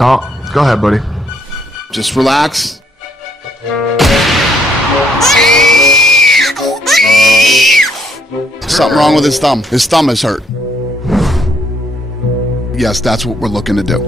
Oh, go ahead, buddy. Just relax. Something wrong with his thumb. His thumb is hurt. Yes, that's what we're looking to do.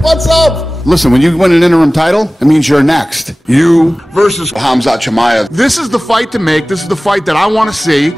What's up? Listen, when you win an interim title, it means you're next. You versus Hamzat Chimaev. This is the fight to make. This is the fight that I want to see.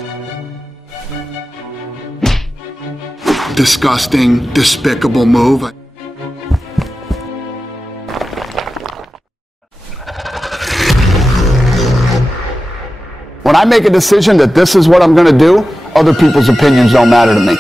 Disgusting, despicable move. When I make a decision that this is what I'm going to do, other people's opinions don't matter to me.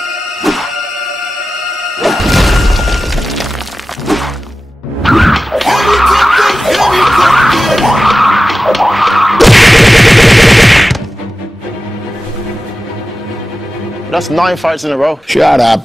That's nine fights in a row. Shut up.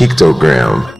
Pictogram.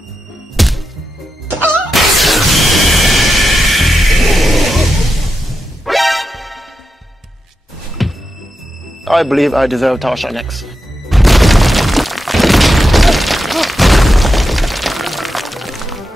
I believe I deserve Tasha next.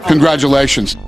Congratulations.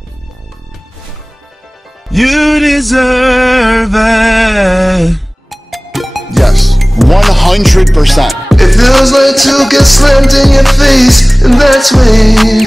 You deserve it. Yes, 100%. It feels like to get slammed in your face, and that's when